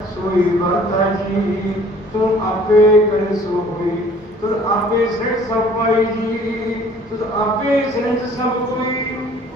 ਸੋਈ ਵਰਤਾ ਜੀ, ਤੂੰ ਆਪੇ ਕਰੇ ਸੋ ਹੋਈ ਤੂੰ ਆਪੇ ਸਿਰ ਸਪਾਈ ਜੀ, ਤੂੰ ਆਪੇ ਸਿਰ ਸਭ ਕੋਈ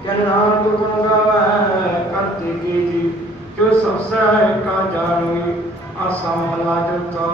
ਜਨ ਨਾਮ ਗੁਣ ਗਾਵੇ ਕਰਤੇ ਕੀ ਜੀ, ਜੋ ਸਭ ਸਹਿ ਕਾ ਜਾਣੋਈ ਆਸਾ ਮਹਲਾ ਜੁਤਾ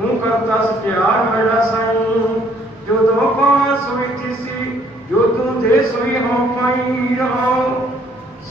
ਹੂੰ ਕਰਤਾ ਸਤਿਆਰ ਮੇਰਾ ਸਾਈਂ, ਜੋ ਤੋ ਪਾ ਸੋਈ ਤਿਸੀ ਜੋ ਤੂੰ ਦੇ ਸੋਈ ਹੋ ਪਾਈ ਰਹਾਉ।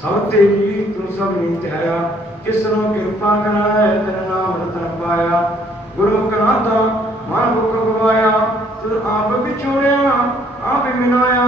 ਸਭ ਤੇਰੀ ਤੂੰ ਸਭ ਨਹੀਂ ਧਿਆਇਆ ਕਿਸ ਨੂੰ ਕਿਰਪਾ ਕਰਾਏ ਤੇਰਾ ਨਾਮ ਰਤਨ ਪਾਇਆ ਗੁਰੂ ਕਰਾਤਾ ਮਨ ਮੁਖ ਗਵਾਇਆ ਤੂੰ ਆਪ ਵਿਛੋੜਿਆ, ਆਪ ਮਿਲਾਇਆ,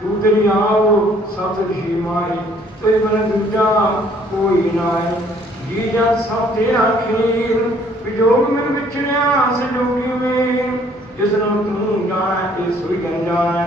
ਤੂੰ ਤੇਰੀ ਆਓ ਸਭ ਦੀ ਮਾਈ ਤੇ ਮਨ ਦੂਜਾ ਕੋਈ ਨਾਏ ਜੀ ਜਦ ਸਭ ਤੇਰਾ ਖੀਰ ਵਿਜੋਗ ਮਨ ਵਿਛੜਿਆ ਸੰਜੋਗੀ ਮੇ ਜਿਸ ਨੂੰ ਤੂੰ ਜਾਣੈ ਤੇ ਸੁਈ ਜਨ ਜਾਣੈ।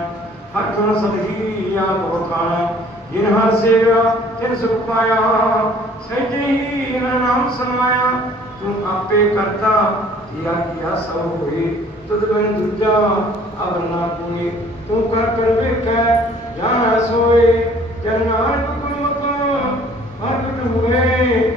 ਹਰ ਗੁਣ ਸਦਹੀ ਆਪ ਵਖਾਣੈ ਜਿਨ ਹਰ ਸੇਵਾ, ਤਿਨ ਸੁਖ ਪਾਇਆ ਨਾਮ ਸਮਾਇਆ, ਤੂੰ ਆਪੇ ਕਰਤਾ ਕੀਆ ਕੀਆ ਸਭ ਹੋਏ। ਤੁਧ ਬਿਨ ਦੂਜਾ ਅਵਰ ਨਾ ਕੋਈ ਤੂੰ ਕਰ